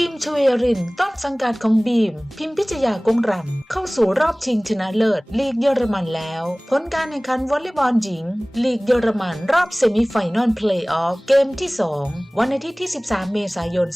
ทีมชเวรินต้นสังกัดของบีม พิมพิชยากงรำเข้าสู่รอบชิงชนะเลิศ ลีกเยอรมันแล้ว ผลการแข่งขันวอลเลย์บอลหญิง ลีกเยอรมันรอบเซมิไฟนอลเพลย์ออฟเกมที่ 2 วันอาทิตย์ที่ 13 เมษายน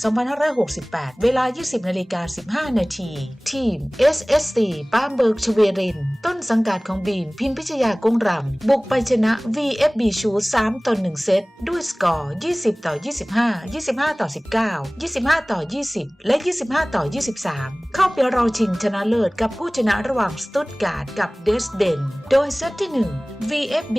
2568 เวลา 20นาฬิกา15 นาที ทีม SSC ป้ามเบิร์กชเวริน ต้นสังกัดของบีม พิมพิชยากงรำบุกไปชนะ VFB ชู3ต่อ1เซตด้วยสกอร์ 20 ต่อ 25 25 ต่อ 19 25 ต่อ 20และ 25 ต่อ 23 เข้าไปรองชิงชนะเลิศกับผู้ชนะระหว่างสตุตการ์ดกับเดสเดน โดยเซตที่ 1 VFB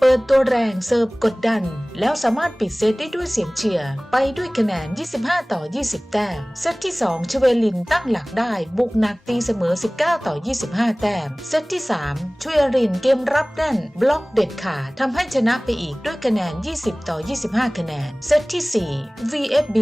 เปิดตัวแรงเซิร์ฟกดดัน แล้วสามารถปิดเซตได้ด้วยเสียงเชียร์ ไปด้วยคะแนน 25 ต่อ 20 แต้ม เซตที่ 2 ชเวลินตั้งหลักได้บุกหนักตีเสมอ 19 ต่อ 25 แต้ม เซตที่ 3 ชเวลินเกมรับแน่น บล็อกเด็ดขาดทำให้ชนะไปอีกด้วยคะแนน 20 ต่อ 25 คะแนน เซตที่ 4 VFB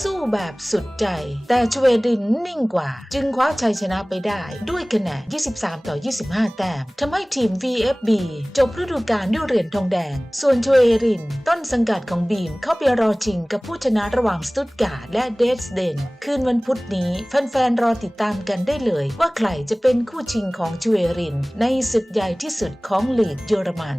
สู้แบบสุดใจ แต่ชเวลินนิ่งกว่า จึงคว้าชัยชนะไปได้ด้วยคะแนน 23 ต่อ 25 แต้มทำให้ทีม VFB จบฤดูกาลด้วยเหรียญทองแดง ส่วนชเวริน ต้นสังกัดของบีมเข้าไปรอชิงกับผู้ชนะระหว่างสตุตการ์ดและเดสเดนคืนวันพุธนี้แฟนๆรอติดตามกันได้เลย ว่าใครจะเป็นคู่ชิงของชเวริน ในศึกใหญ่ที่สุดของลีกเยอรมัน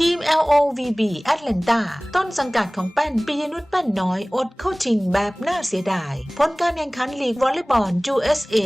ทีม LOVB Atlanta ต้นสังกัดของแป้นปิยนุชแป้นน้อย อดเข้าชิงแบบน่าเสียดาย ผลการแข่งขันลีกวอลเลย์บอล USA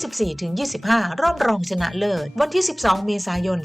2024-25 รอบรองชนะเลิศ วันที่ 12 เมษายน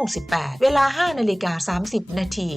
2568 เวลา 5 นาฬิกา 30 นาที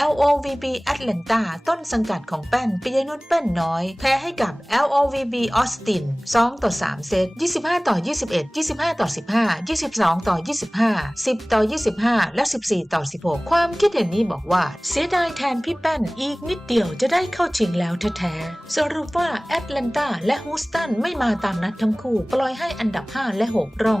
LOVB Atlanta ต้นสังกัดของแป้นปิยนุชแป้นน้อย แพ้ให้กับ LOVB Austin 2ต่อ 3 เซต 25 ต่อ 21 25 ต่อ 15 22 ต่อ 25 10 ต่อ 25 และ 14 ต่อ16ความคิดเห็นนี้บอกว่า เสียดายแทนพี่แป้นอีกนิดเดียวจะได้เข้าชิงแล้วแท้ๆ สรุปว่าแอตแลนตาและฮูสตันไม่มาตามนัดทั้งคู่ ปล่อยให้อันดับ 5 และ 6 รอง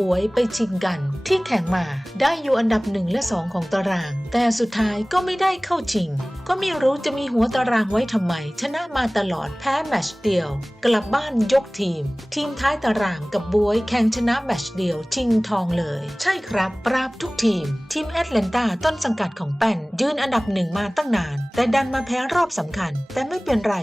บวยไปชิงกัน ที่แข่งมาได้อยู่อันดับ 1 และ 2 ของตาราง แต่สุดท้ายก็ไม่ได้เข้าชิง ก็ไม่รู้จะมีหัวตารางไว้ทำไม ชนะมาตลอดแพ้แมตช์เดียว กลับบ้านยกทีม ทีมท้ายตารางกับบวยแข่งชนะแมตช์เดียวชิงทองเลย ใช่ครับ ปราบทุกทีม ทีมแอตแลนตาต้้นสังกัดของแป้น ยืนอันดับหนึ่งมาตั้งนาน แต่ดันมาแพ้รอบสำคัญ แต่ไม่เป็นไร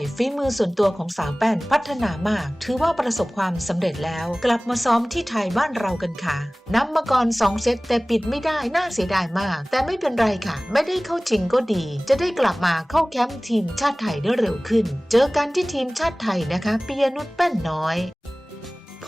ฝีมือส่วนตัวของสาวแป้นพัฒนามาก ถือว่าประสบความสำเร็จแล้ว กลับมาซ้อมที่ไทยบ้านเรากันค่ะนำมาก่อน2เซตแต่ปิดไม่ได้น่าเสียดายมาก แต่ไม่เป็นไรค่ะ ไม่ได้เข้าชิงก็ดี จะได้กลับมาเข้าแคมป์ทีมชาติไทยได้เร็วขึ้น เจอกันที่ทีมชาติไทยนะคะปิยนุชแป้นน้อย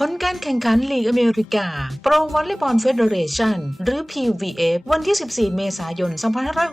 ผลการแข่งขันลีกอเมริกา โปรวอลเลย์บอลเฟเดเรชันหรือ PVF วันที่ 14 เมษายน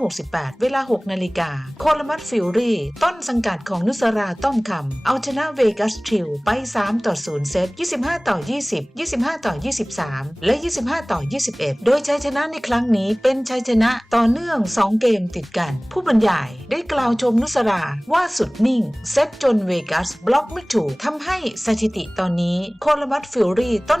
2568 เวลา 6 นาฬิกา โคลมัตฟิลรี่ ต้นสังกัดของนุสราต้อมคำ เอาชนะเวกัสทริลไป 3 ต่อ 0 เซต 25 ต่อ 20 25 ต่อ 23 และ 25 ต่อ 21 โดยชัยชนะในครั้งนี้เป็นชัยชนะต่อเนื่อง 2 เกมติดกัน ผู้บรรยายได้กล่าวชมนุสราว่าสุดนิ่ง เซตจนเวกัสบล็อกไม่ถูกทำให้สถิติตอนนี้โคลมัตฟิลรี่ต้น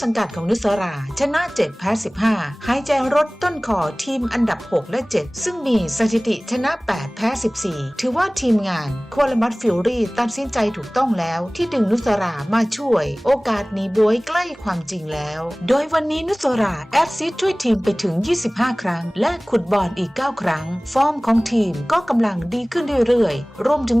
สังกัดของนุสรา ชนะ7แพ้15 หายใจรถต้นขอทีมอันดับ 6 และ 7 ซึ่งมีสถิติชนะ 8 แพ้ 14 ถือว่าทีมงานโคลมัตฟิลรี่ตัดสินใจถูกต้องแล้ว ที่ดึงนุสรามาช่วย โอกาสหนีบวยใกล้ความจริงแล้ว โดยวันนี้นุสราแอดซิสช่วยทีมไปถึง 25 ครั้ง และขุดบอลอีก 9 ครั้ง ฟอร์มของทีมก็กำลังดีขึ้นเรื่อยๆ รวมถึง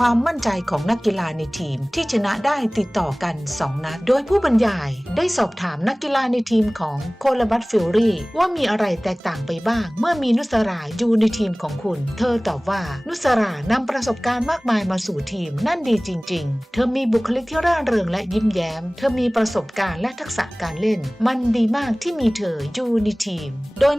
ความมั่นใจของนักกีฬาในทีมที่ชนะได้ติดต่อกัน 2 นัด โดยผู้บรรยายได้สอบถามนักกีฬาในทีมของโคลบัตฟิลรี่ว่ามีอะไรแตกต่างไปบ้าง เมื่อมีนุสราอยู่ในทีมของคุณ เธอตอบว่านุสรานำประสบการณ์มากมายมาสู่ทีม นั่นดีจริง ๆ เธอมีบุคลิกที่ร่าเริงและยิ้มแย้ม เธอมีประสบการณ์และทักษะการเล่น มันดีมากที่มีเธออยู่ในทีม โดย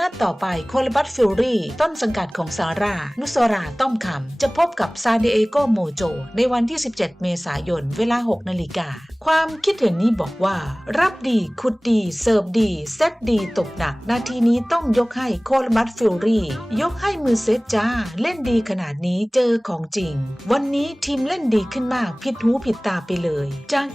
นัดต่อไปโคลบัตฟิลรี่ต้นสังกัดของซาร่า นุสราต้อมคำจะพบกับซาเดเอโกโมโจในวันที่ 17 เมษายน เวลา 6 นาฬิกา ความคิดเห็นนี้บอกว่ารับดีขุดดี เสิร์ฟดี เซตดี ตกหนัก นาทีนี้ต้องยกให้โคลมัตฟิลรี่ ยกให้มือเซตจ้า เล่นดีขนาดนี้เจอของจริง วันนี้ทีมเล่นดีขึ้นมาก ผิดหูผิดตาไปเลย จาก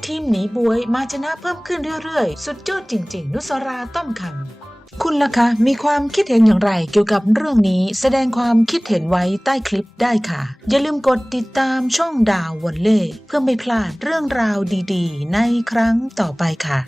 ทีมหนีบวยมาชนะเพิ่มขึ้นเรื่อยๆ สุดยอดจริง ๆ นุสราต้อมคำ คุณล่ะคะมีความคิดเห็นอย่างไรเกี่ยวกับเรื่องนี้ แสดงความคิดเห็นไว้ใต้คลิปได้ค่ะ อย่าลืมกดติดตามช่องดาววันเล่เพื่อไม่พลาดเรื่องราวดีๆ ในครั้งต่อไปค่ะ